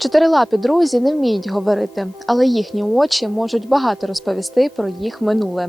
Чотирилапі друзі не вміють говорити, але їхні очі можуть багато розповісти про їх минуле.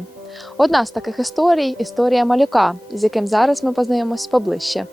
Одна з таких історій історія малюка, з яким зараз ми познайомимось поближче.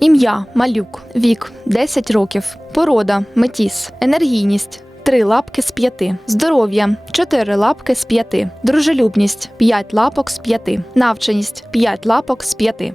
Ім'я Малюк. Вік 10 років. Порода Метіс. Енергійність. Три лапки з п'яти. Здоров'я 4 лапки з п'яти. Дружелюбність 5 лапок з п'яти. Навченість 5 лапок з п'яти.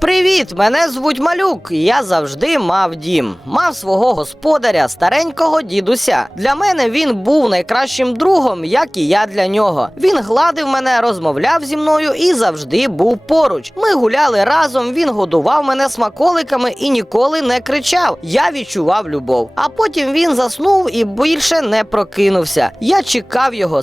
Привіт! Мене звуть Малюк. Я завжди мав дім. Мав свого господаря, старенького дідуся. Для мене він був найкращим другом, як і я для нього. Він гладив мене, розмовляв зі мною і завжди був поруч. Ми гуляли разом. Він годував мене смаколиками і ніколи не кричав. Я відчував любов. А потім він заснув і більше не прокинувся. Я чекав його,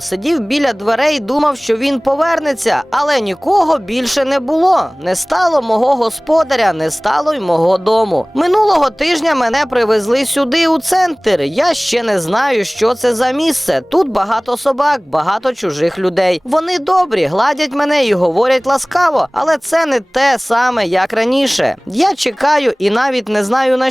сидів біля дверей, думав, що він повернеться, але нікого більше не було. Не стало мого господаря, не стало й мого дому. Минулого тижня мене привезли сюди, у центр. Я ще не знаю, що це за місце. Тут багато собак, багато чужих людей. Вони добрі, гладять мене і говорять ласкаво, але це не те саме, як раніше. Я чекаю і навіть не знаю на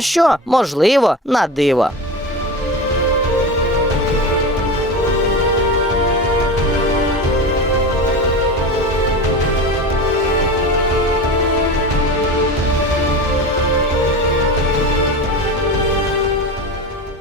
що. Можливо, на диво.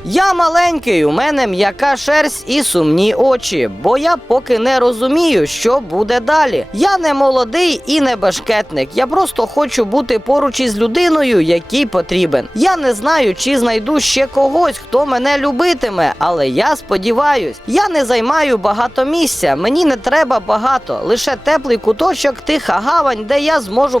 Я маленький, у мене м'яка шерсть і сумні очі, бо я поки не розумію, що буде далі. Я не молодий і не башкетник. Я просто хочу бути поруч із людиною, який потрібен. Я не знаю, чи знайду ще когось, хто мене любитиме, але я сподіваюсь, я не займаю багато місця. Мені не треба багато, лише теплий куточок, тиха гавань, де я зможу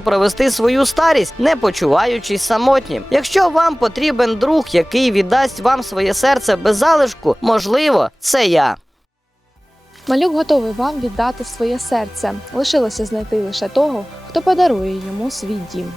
провести свою старість, не почуваючись самотнім. Якщо вам потрібен друг, який віддасть вам своє серце без залишку, можливо, це я. Малюк готовий вам віддати своє серце. Лишилося знайти лише того, хто подарує йому свій дім.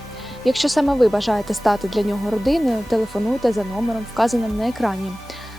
Якщо саме ви бажаєте стати для нього родиною, телефонуйте за номером, вказаним на екрані.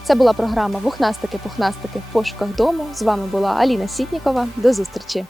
Це була програма Вухнастики-пухнастики в пошуках дому. З вами була Аліна Сітнікова. До зустрічі!